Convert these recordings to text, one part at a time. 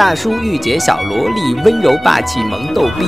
大叔御姐小萝莉，温柔霸气萌逗逼。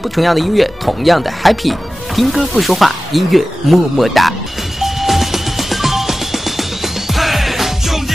不同样的音乐，同样的 happy。听歌不说话，音乐么么哒。嘿，兄弟，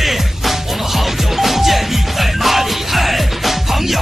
我们好久不见，你在哪里？嘿，朋友，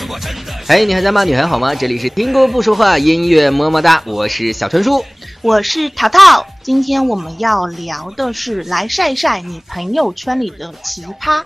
如果真的……嘿，你还在吗？你还好吗？这里是听歌不说话，音乐么么哒。我是小陈叔。我是淘淘，今天我们要聊的是来晒晒你朋友圈里的奇葩。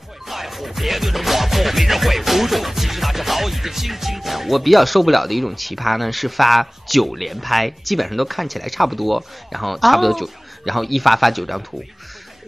我比较受不了的一种奇葩呢，是发九连拍，基本上都看起来差不多，然后差不多九，然后一发发九张图。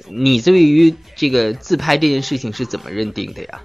你对于这个自拍这件事情是怎么认定的呀？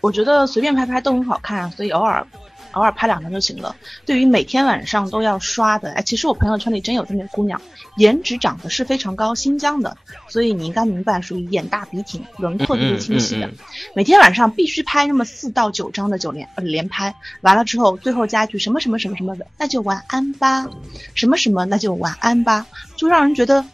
我觉得随便拍拍都很好看，所以偶尔。偶尔拍两张就行了。对于每天晚上都要刷的，哎，其实我朋友圈里真有这么个姑娘，颜值长得是非常高，新疆的，所以你应该明白，属于眼大鼻挺，轮廓特别清晰的。每天晚上必须拍那么四到九张的九连呃连拍，完了之后最后加一句什么什么什么什么的，那就晚安吧，什么什么那就晚安吧，就让人觉得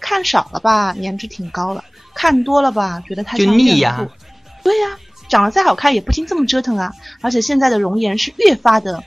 看少了吧，颜值挺高了；看多了吧，觉得他就腻呀。对呀。长得再好看也不经这么折腾啊！而且现在的容颜是越发的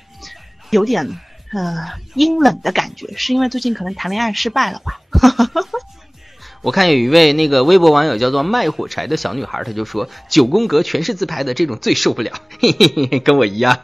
有点呃阴冷的感觉，是因为最近可能谈恋爱失败了吧？我看有一位那个微博网友叫做卖火柴的小女孩，她就说九宫格全是自拍的这种最受不了，嘿嘿嘿，跟我一样。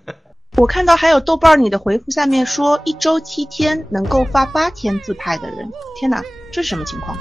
我看到还有豆瓣你的回复下面说一周七天能够发八天自拍的人，天哪，这是什么情况？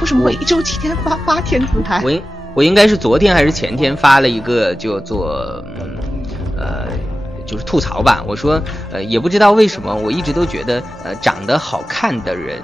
为什么会一周七天发八天自拍？我我应该是昨天还是前天发了一个，就做，嗯呃，就是吐槽吧。我说，呃，也不知道为什么，我一直都觉得，呃，长得好看的人，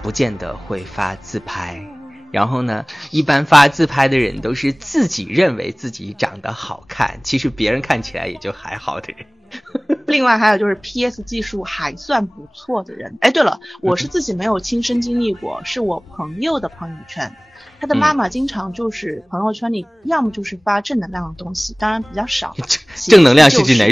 不见得会发自拍。然后呢，一般发自拍的人都是自己认为自己长得好看，其实别人看起来也就还好的人。另外还有就是 PS 技术还算不错的人。哎，对了，我是自己没有亲身经历过，是我朋友的朋友圈。他的妈妈经常就是朋友圈里，要么就是发正能量的东西，当然比较少。正能量是指哪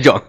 种？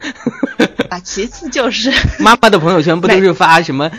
啊，其次就是妈妈的朋友圈不都是发什么？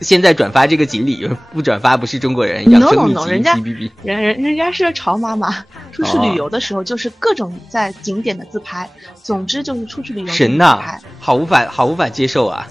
现在转发这个锦鲤，不转发不是中国人。no no no，人家人人人家是潮妈妈，出去旅游的时候就是各种在景点的自拍，总之就是出去旅游神呐，好无法好无法接受啊！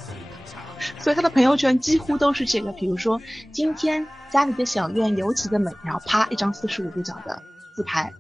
所以他的朋友圈几乎都是这个，比如说今天。家里的小院尤其的美，然后啪一张四十五度角的自拍，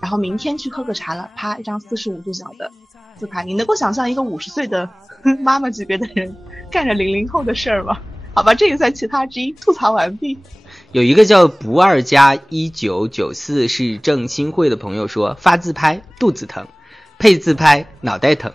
然后明天去喝个茶了，啪一张四十五度角的自拍。你能够想象一个五十岁的 妈妈级别的人干着零零后的事儿吗？好吧，这也算其他之一。吐槽完毕。有一个叫不二加一九九四是郑新会的朋友说发自拍肚子疼，配自拍脑袋疼。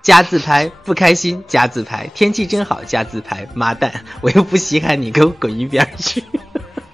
加自拍不开心，加自拍天气真好，加自拍妈蛋，我又不稀罕你，给我滚一边去！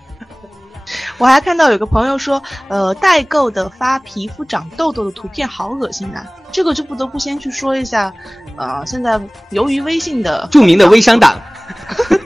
我还看到有个朋友说，呃，代购的发皮肤长痘痘的图片好恶心啊！这个就不得不先去说一下，呃，现在由于微信的著名的微商党，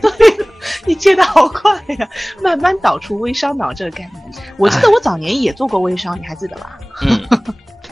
对，你接的好快呀，慢慢导出微商脑这个概念。我记得我早年也做过微商，你还记得吧？嗯，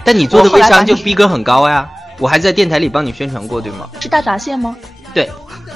但你做的微商就逼格很高呀。我还在电台里帮你宣传过，对吗？是大闸蟹吗？对，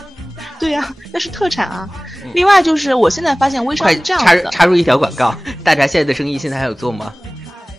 对呀，那是特产啊。另外就是，我现在发现微商是这样的。插插入一条广告，大闸蟹的生意现在还有做吗？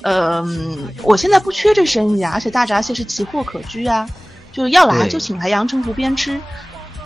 嗯，我现在不缺这生意啊，而且大闸蟹是奇货可居啊，就要来就请来阳澄湖边吃，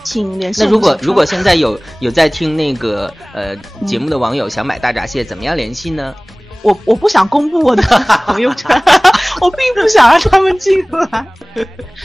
请联系。那如果如果现在有有在听那个呃节目的网友想买大闸蟹，怎么样联系呢？我我不想公布我的 朋友圈，我并不想让他们进来。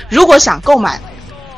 如果想购买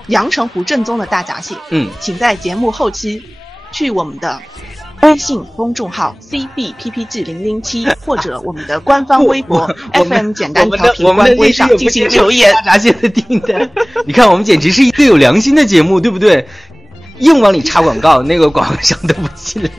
阳澄湖正宗的大闸蟹，嗯，请在节目后期去我们的微信公众号 cbppg 零零七 或者我们的官方微博 fm 简单调频官微上进行留言。大闸蟹的订单，你看我们简直是一个有良心的节目，对不对？硬往里插广告，那个广告商都不进来。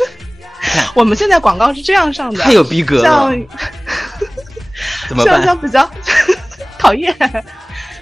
我们现在广告是这样上的，太有逼格了。像，怎么办？像比较讨厌。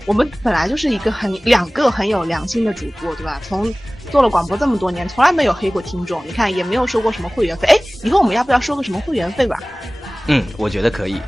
我们本来就是一个很两个很有良心的主播，对吧？从做了广播这么多年，从来没有黑过听众。你看，也没有收过什么会员费。哎，以后我们要不要收个什么会员费吧？嗯，我觉得可以，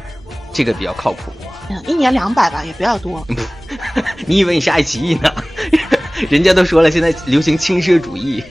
这个比较靠谱。嗯，一年两百吧，也不要多。你以为你是爱奇艺呢？人家都说了，现在流行轻奢主义，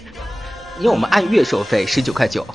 因为我们按月收费，十九块九。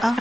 啊，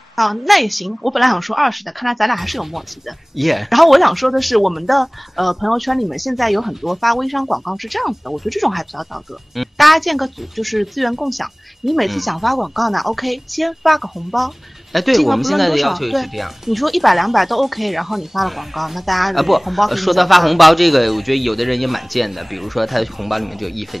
啊，那也行。我本来想说二十的，看来咱俩还是有默契的。耶、然后我想说的是，我们的呃朋友圈里面现在有很多发微商广告是这样子的，我觉得这种还比较道德。嗯，大家建个组，就是资源共享。你每次嗯想发广告呢、o k 先发个红包。哎，对我们现在的要求也是这样。你说一百两百都 OK，然后你发了广告，那大家啊不红包说到发红包这个，我觉得有的人也蛮贱的，比如说他红包里面就有一分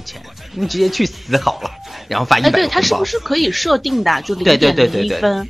钱，你直接去死好了，然后发一哎，对，它是不是可以设定的？就零对对点零对对对一分。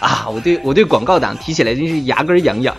啊！我对我对广告党提起来真是牙根痒痒。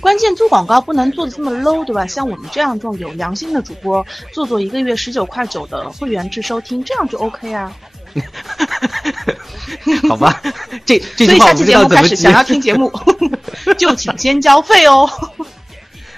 关键做广告不能做的这么 low，对吧？像我们这样这种有良心的主播，做做一个月十九块九的会员制收听，这样就 OK 啊。好吧，这这所以下句话我不知期节目开始，想要听节目，就请先交费哦。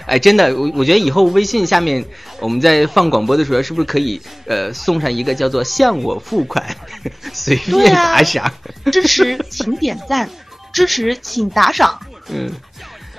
哎，真的，我我觉得以后微信下面我们在放广播的时候，是不是可以呃送上一个叫做“向我付款，随便打赏”？支持请点赞，支持请打赏。嗯，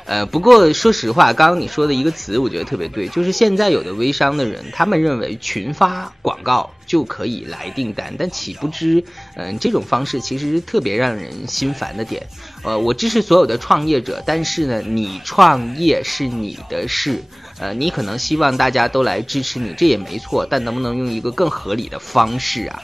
呃，不过说实话，刚刚你说的一个词，我觉得特别对，就是现在有的微商的人，他们认为群发广告就可以来订单，但岂不知，嗯、这种方式其实特别让人心烦的点。呃，我支持所有的创业者，但是呢，你创业是你的事，呃，你可能希望大家都来支持你，这也没错，但能不能用一个更合理的方式啊？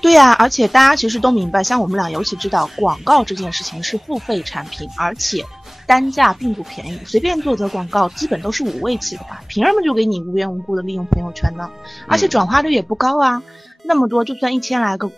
对呀、而且大家其实都明白，像我们俩尤其知道，广告这件事情是付费产品，而且单价并不便宜，随便做则广告基本都是五位起的吧？凭什么就给你无缘无故的利用朋友圈呢？而且转化率也不高啊，那么多就算一千来个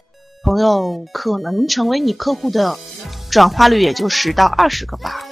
朋友，可能成为你客户的转化率也就十到二十个吧。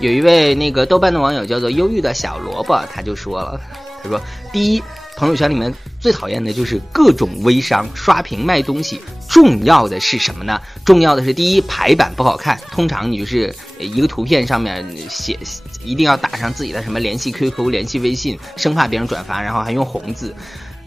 有一位那个豆瓣的网友叫做忧郁的小萝卜，他就说了，他说第一。朋友圈里面最讨厌的就是各种微商刷屏卖东西，重要的是什么呢？重要的是第一排版不好看，通常你就是呃一个图片上面写一定要打上自己的什么联系 QQ、联系微信，生怕别人转发，然后还用红字，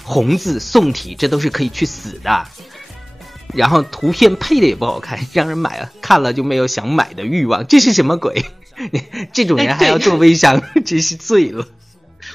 红字宋体，这都是可以去死的。然后图片配的也不好看，让人买了看了就没有想买的欲望，这是什么鬼？这种人还要做微商，真是醉了。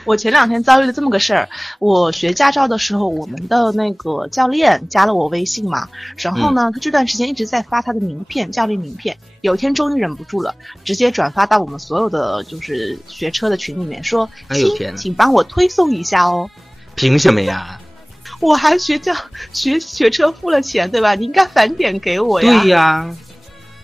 我前两天遭遇了这么个事儿，我学驾照的时候，我们的那个教练加了我微信嘛，然后呢，他这段时间一直在发他的名片，教练名片。有一天终于忍不住了，直接转发到我们所有的就是学车的群里面，说：“亲哎呦天，哪请帮我推送一下哦。凭什么呀？” 我还学教学学车付了钱，对吧？你应该返点给我呀。对呀、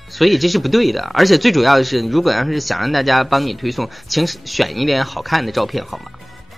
所以这是不对的。而且最主要的是，如果要是想让大家帮你推送，请选一点好看的照片好吗？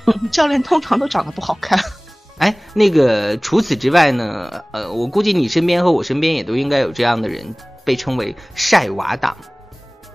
嗯 教练通常都长得不好看。哎，那个除此之外呢，呃，我估计你身边和我身边也都应该有这样的人，被称为晒娃党。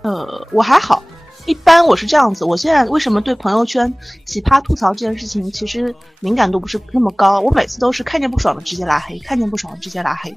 呃，我还好，一般我是这样子。我现在为什么对朋友圈奇葩吐槽这件事情，其实敏感度不是那么高？我每次都是看见不爽的直接拉黑，看见不爽的直接拉黑，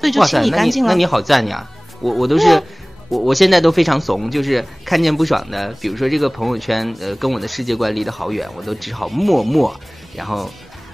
所以就清理干净了。你那你好赞呀！我我都是我我现在都非常怂，就是看见不爽的，比如说这个朋友圈，呃，跟我的世界观离得好远，我都只好默默，然后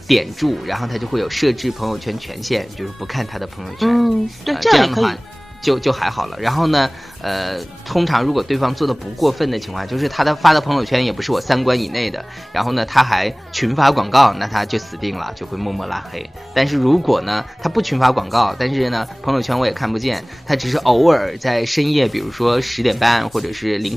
点住，然后他就会有设置朋友圈权限，就是不看他的朋友圈。嗯，对这样的话。就就还好了。然后呢，呃，通常如果对方做的不过分的情况，就是他的发的朋友圈也不是我三观以内的，然后呢他还群发广告，那他就死定了，就会默默拉黑。但是如果呢他不群发广告，但是呢朋友圈我也看不见，他只是偶尔在深夜，比如说十点半或者是凌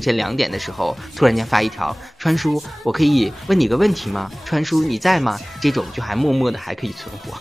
晨两点的时候，突然间发一条“川叔，我可以问你个问题吗？川叔你在吗？”这种就还默默的还可以存活。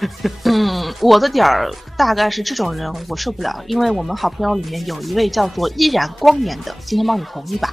嗯，我的点儿大概是这种人，我受不了，因为我们好朋友里面有一位叫做依然光年的，今天帮你红一把，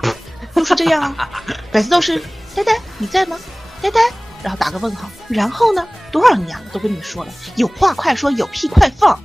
就是这样啊，每次都是呆呆你在吗？呆呆，然后打个问号，然后呢，多少年了都跟你说了，有话快说，有屁快放。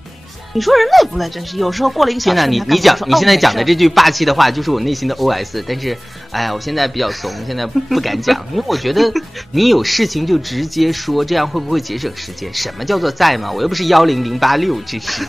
你说人累不累？真是有时候过了一个小时，天呐，你你讲你现在讲的。哦这句霸气的话，就是我内心的 OS。但是，哎呀，我现在比较怂，现在不敢讲，因为我觉得 你有事情就直接说，这样会不会节省时间？什么叫做在吗？我又不是幺零零八六，这是。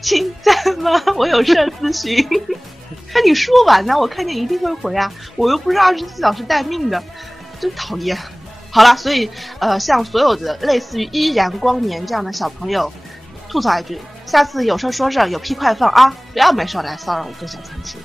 亲在吗？我有事儿咨询。那你说完呢？我看见一定会回啊，我又不是二十四小时待命的，真讨厌。好了，所以呃，像所有的类似于依然光年这样的小朋友，吐槽一句：下次有事儿说事儿，有屁快放啊！不要没事儿来骚扰我跟小餐吃。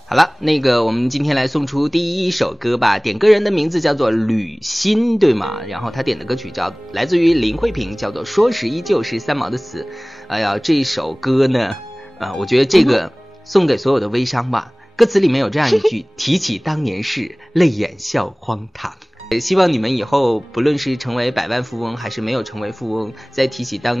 好了，那个我们今天来送出第一首歌吧。点歌人的名字叫做吕鑫，对吗？然后他点的歌曲叫来自于林慧萍，叫做《说时依旧是三毛的词》。哎呀，这首歌呢，啊，我觉得这个 送给所有的微商吧。歌词里面有这样一句：提起当年事，泪眼笑荒唐。希望你们以后不论是成为百万富翁，还是没有成为富翁，在提起当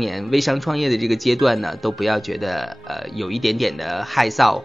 年微商创业的这个阶段呢，都不要觉得呃有一点点的害臊。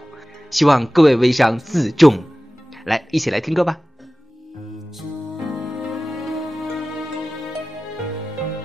希望各位微商自重。来，一起来听歌吧。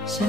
想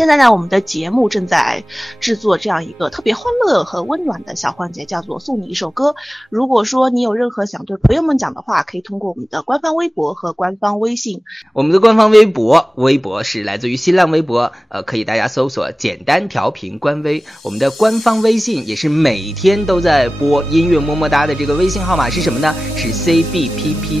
现在呢，我们的节目正在制作这样一个特别欢乐和温暖的小环节，叫做送你一首歌。如果说你有任何想对朋友们讲的话，可以通过我们的官方微博和官方微信。我们的官方微博，微博是来自于新浪微博，呃，可以大家搜索“简单调频官微”。我们的官方微信也是每天都在播音乐么么哒的这个微信号码是什么呢？是 C B P P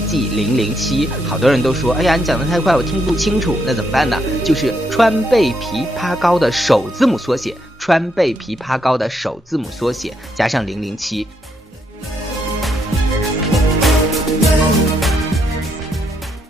G 零零七。好多人都说，哎呀，你讲的太快，我听不清楚，那怎么办呢？就是川贝枇杷膏的首字母缩写，川贝枇杷膏的首字母缩写加上零零七。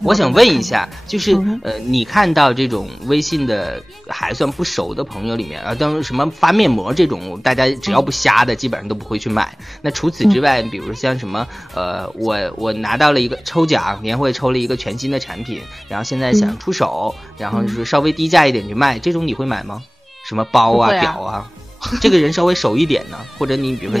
我想问一下，就是呃，你看到这种微信的还算不熟的朋友里面啊，当然什么发面膜这种，大家只要不瞎的，基本上都不会去买。那除此之外，比如像什么呃，我我拿到了一个抽奖，年会抽了一个全新的产品，然后现在想出手，然后就是稍微低价一点去卖，这种你会买吗？什么包啊、表啊，这个人稍微熟一点呢，或者你比如说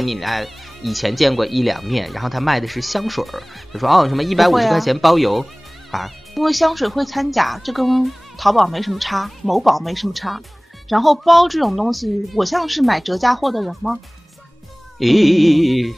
你俩以前见过一两面，然后他卖的是香水儿，就说哦什么一百五十块钱包邮啊，因为香水会掺假，这跟淘宝没什么差，某宝没什么差。然后包这种东西，我像是买折价货的人吗？咦，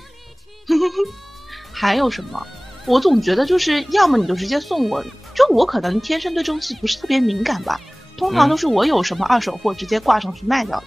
还有什么？我总觉得就是要么你就直接送我，就我可能天生对这东西不是特别敏感吧，通常嗯都是我有什么二手货直接挂上去卖掉的。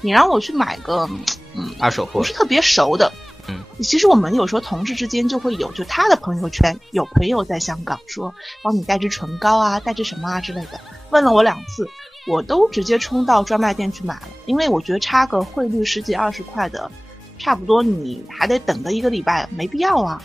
你让我去买个，嗯，二手货不是特别熟的，嗯，其实我们有时候同事之间就会有，就他的朋友圈有朋友在香港说帮你带支唇膏啊，带支什么啊之类的，问了我两次，我都直接冲到专卖店去买了，因为我觉得差个汇率十几二十块的，差不多你还得等个一个礼拜，没必要啊。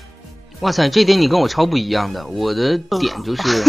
哇塞，这点你跟我超不一样的。我的点就是，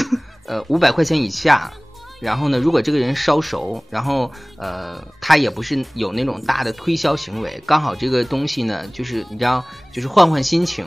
呃，五百块钱以下。然后呢，如果这个人烧熟，然后呃，他也不是有那种大的推销行为，刚好这个东西呢，就是你知道，就是换换心情。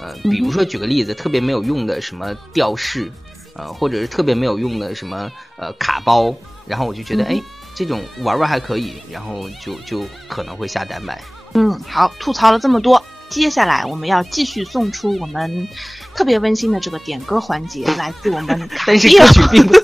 呃，比如说举个例子，特别没有用的什么吊饰，呃，或者是特别没有用的什么呃卡包，然后我就觉得，嗯哼哎，这种玩玩还可以，然后就就可能会下单买。嗯，好，吐槽了这么多，接下来我们要继续送出我们特别温馨的这个点歌环节，来自我们卡但是歌曲并不，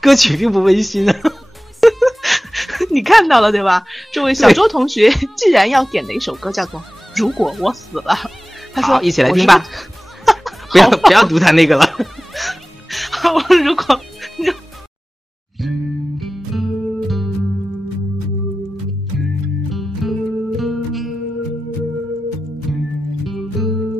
歌曲并不温馨啊。你看到了对吧？这位小周同学既然要点的一首歌叫做《如果我死了》，他说，一起来听吧。不要不要读他那个了。好，如果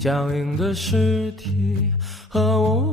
僵硬的尸体和无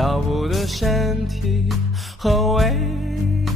跳舞的身体和微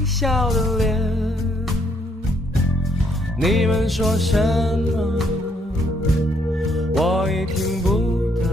笑的脸。你们说什么？我已听不到。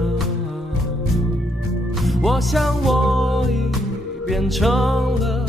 我想我已变成了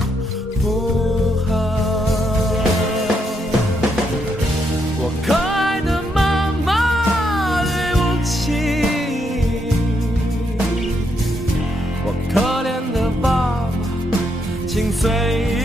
随意。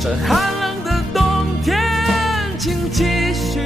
这寒冷的冬天，请继续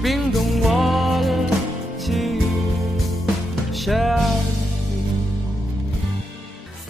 冰冻我的记忆。下雨。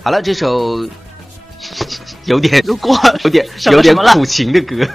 好了，这首 有点如果 有点有点苦情的歌，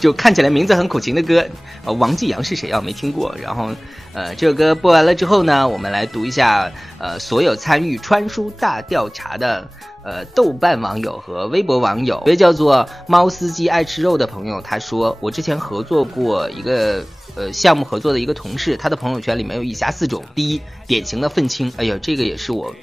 就看起来名字很苦情的歌。呃，王继阳是谁啊？没听过。然后，呃，这首歌播完了之后呢，我们来读一下呃所有参与川书大调查的呃豆瓣网友和微博网友。一位叫做猫司机爱吃肉的朋友，他说我之前合作过一个呃项目合作的一个同事，他的朋友圈里面有以下四种：第一，典型的愤青，哎呦，这个也是我。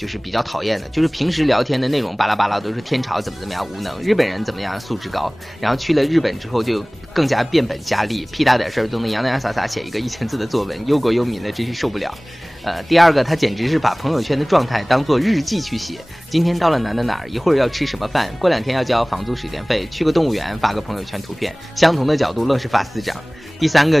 就是比较讨厌的，就是平时聊天的内容巴拉巴拉都是天朝怎么怎么样无能，日本人怎么样素质高，然后去了日本之后就更加变本加厉，屁大点事儿都能洋洋洒洒写一个一千字的作文，忧国忧民的真是受不了。呃，第二个他简直是把朋友圈的状态当做日记去写，今天到了哪哪哪儿，一会儿要吃什么饭，过两天要交房租水电费，去个动物园发个朋友圈图片，相同的角度愣是发四张。第三个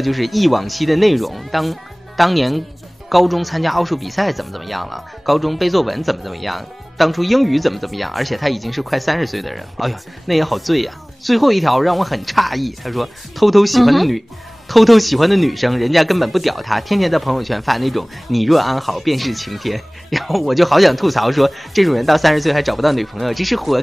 就是忆往昔的内容，当当年。高中参加奥数比赛怎么怎么样了？高中背作文怎么怎么样？当初英语怎么怎么样？而且他已经是快三十岁的人，哎呀，那也好醉呀、最后一条让我很诧异，他说偷偷喜欢的女，偷偷喜欢的女生，人家根本不屌他，天天在朋友圈发那种“你若安好，便是晴天”。然后我就好想吐槽说，这种人到三十岁还找不到女朋友，真是活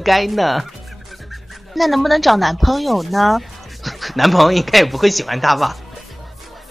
该呢。那能不能找男朋友呢？男朋友应该也不会喜欢他吧？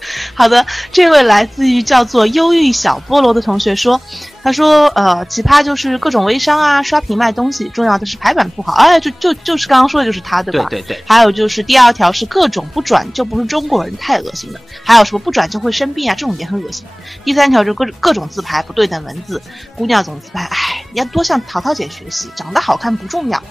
好的，这位来自于叫做忧郁小菠萝的同学说，他说，呃，奇葩就是各种微商啊，刷屏卖东西，重要的是排版不好。哎，就就就是刚刚说的就是他，对吧？对对对还有就是第二条是各种不转就不是中国人，太恶心了。还有什么不转就会生病啊，这种也很恶心。第三条就是各各种自拍不对等文字，姑娘总自拍，哎，你要多向淘淘姐学习，长得好看不重要，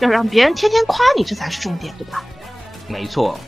要让别人天天夸你，这才是重点，对吧？没错。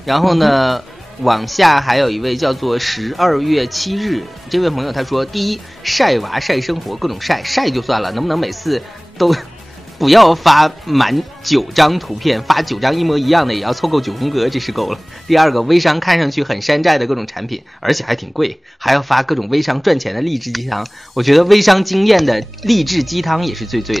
然后呢，往下还有一位叫做十二月七日这位朋友，他说：第一，晒娃晒生活，各种晒晒就算了，能不能每次都 不要发满九张图片，发九张一模一样的，也要凑够九宫格，这是够了。第二个，微商看上去很山寨的各种产品，而且还挺贵，还要发各种微商赚钱的励志鸡汤。我觉得微商经验的励志鸡汤也是最最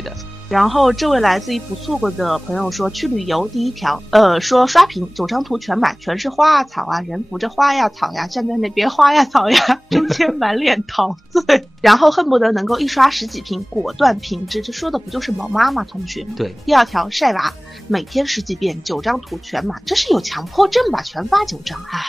的。然后这位来自于不错过的朋友说，去旅游第一条，呃，说刷屏九张图全满，全是花啊草啊，人扶着花呀草呀，站在那边花呀草呀，中间满脸陶醉，然后恨不得能够一刷十几屏，果断屏之，这说的不就是毛妈妈？同学们。对，第二条晒娃，每天十几遍，九张图全满，这是有强迫症吧？全发九张，唉。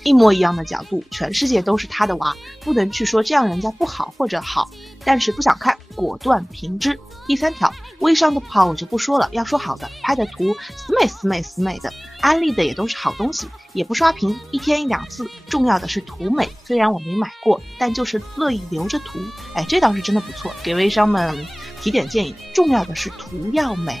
一模一样的角度，全世界都是他的娃，不能去说这样人家不好或者好，但是不想看，果断平之。第三条，微商的不好我就不说了，要说好的，拍的图死美死美死美的，安利的也都是好东西，也不刷屏，一天一两次，重要的是图美。虽然我没买过，但就是乐意留着图。哎，这倒是真的不错，给微商们提点建议，重要的是图要美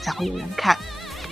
才会有人看。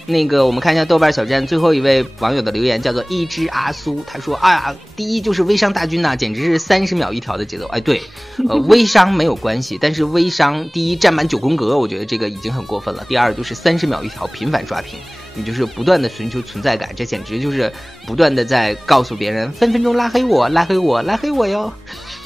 那个，我们看一下豆瓣小站最后一位网友的留言，叫做一只阿苏，他说：“哎呀，第一就是微商大军呐、简直是三十秒一条的节奏。”哎，对，呃，微商没有关系，但是微商第一占满九宫格，我觉得这个已经很过分了。第二就是三十秒一条，频繁刷屏，你就是不断的寻求存在感，这简直就是不断的在告诉别人，分分钟拉黑我，拉黑我，拉黑我哟。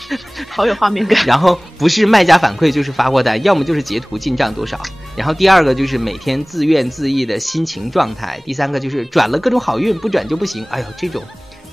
好有画面感。然后不是卖家反馈就是发货单，要么就是截图进账多少。然后第二个就是每天自怨自艾的心情状态。第三个就是转了各种好运，不转就不行。哎呦，这种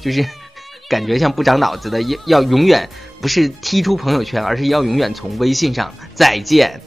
就是 感觉像不长脑子的，要要永远不是踢出朋友圈，而是要永远从微信上再见。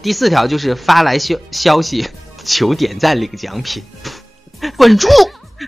第四条就是发来消消息 求点赞领奖品。滚住！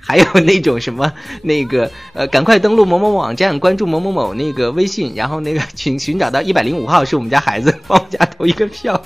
还有那种什么那个呃，赶快登录某某网站，关注某某某那个微信，然后那个请寻找到一百零五号是我们家孩子，帮我家投一个票，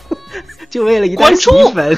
就为了一袋洗粉。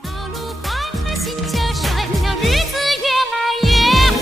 道路宽，那心就顺了，日子越来越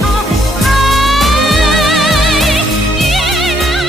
好，爱越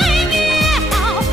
来越好。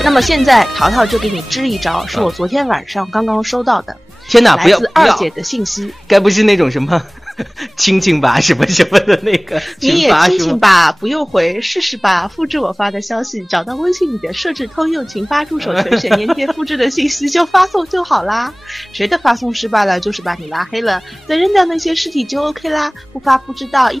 那么现在淘淘就给你支一招，是我昨天晚上刚刚收到的，天哪，不来要二姐的信息。该不是那种什么 亲亲吧什么什么的那个你也亲？亲吧，不用回，试试吧。复制我发的消息，找到微信里的设置通用群发助手全选粘贴复制的信息就发送就好啦。谁的发送失败了，就是把你拉黑了，再扔掉那些尸体就 OK 啦。不发不知道，一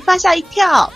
发吓一跳。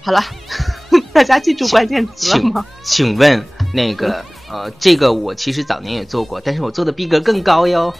好了，大家记住关键词吗？请问那个呃，这个我其实早年也做过，但是我做的逼格更高哟。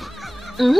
嗯，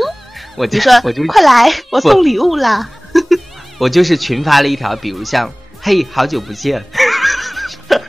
我就说我就快来，我送礼物啦。我就是群发了一条，比如像“嘿，好久不见”，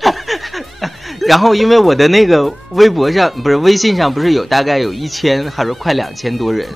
然后因为我的那个微博上不是微信上不是有大概有一千还是快两千多人，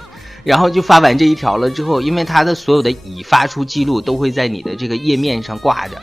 然后就发完这一条了之后，因为他的所有的已发出记录都会在你的这个页面上挂着。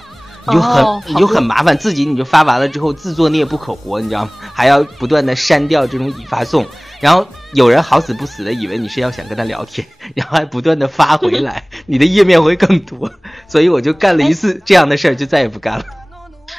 你就很、哦你就很麻烦，自己你就发完了之后自作孽不可活，你知道吗？还要不断的删掉这种已发送，然后有人好死不死的以为你是要想跟他聊天，然后还不断的发回 来，你的页面会更多，所以我就干了一次这样的事儿，就再也不干了。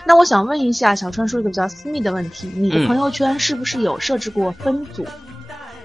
那我想问一下小川说一个比较私密的问题，你的嗯朋友圈是不是有设置过分组？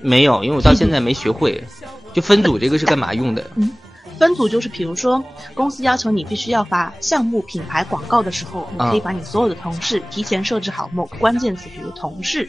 没有，因为我到现在没学会，就分组这个是干嘛用的？分组就是，比如说公司要求你必须要发项目品牌广告的时候，你可以啊把你所有的同事提前设置好某个关键词，比如同事。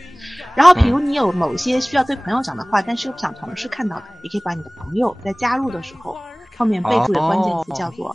然后，比如你有某些需要对朋友讲的话，但是又不想同事看到的，也可以把你的朋友在加入的时候后面备注的关键词叫做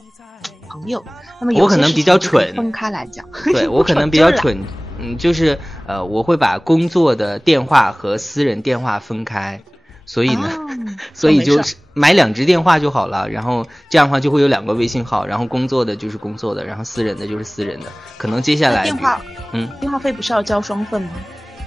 朋友。那么有可能比较蠢分开来讲。对我可能比较蠢，嗯，就是呃，我会把工作的电话和私人电话分开，所以呢，哦 所以就是买两只电话就好了，然后这样的话就会有两个微信号，然后工作的就是工作的，然后私人的就是私人的。可能接下来电话，嗯，电话费不是要交双份吗？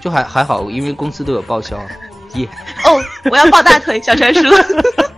就还还好，因为公司都有报销。耶、哦，我要抱大腿，小川叔。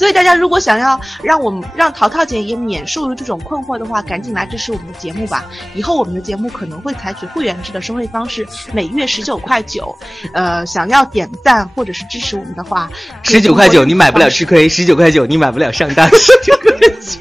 所以大家如果想要让我们让淘淘姐也免受于这种困惑的话，赶紧来支持我们的节目吧。以后我们的节目可能会采取会员制的收费方式，每月十九块九。呃，想要点赞或者是支持我们的话，十九块九你买不了吃亏，十九块九你买不了上当，十九块九。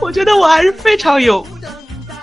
我觉得我还是非常有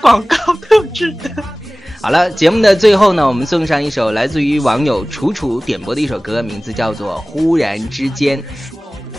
广告特质的。好了，节目的最后呢，我们送上一首来自于网友楚楚点播的一首歌，名字叫做《忽然之间》。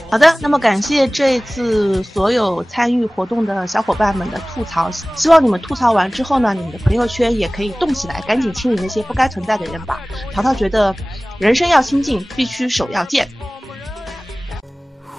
好的，那么感谢这一次所有参与活动的小伙伴们的吐槽，希望你们吐槽完之后呢，你们的朋友圈也可以动起来，赶紧清理那些不该存在的人吧。淘淘觉得，人生要清净，必须手要贱。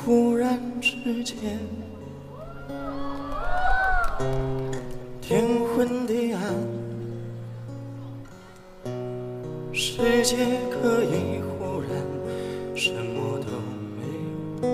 忽然之间，天昏世界可以忽然什么都没有。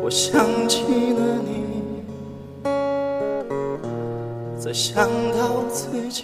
我想起了你，再想到自己。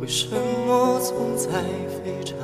为什么总在非常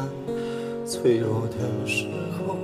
脆弱的时候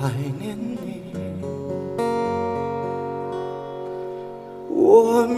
怀念你？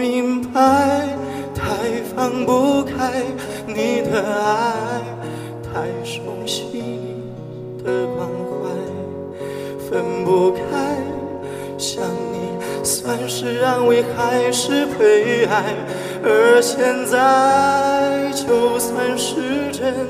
明白，太放不开你的爱，太熟悉的关怀，分不开。想你算是安慰还是悲哀？而现在，就算时针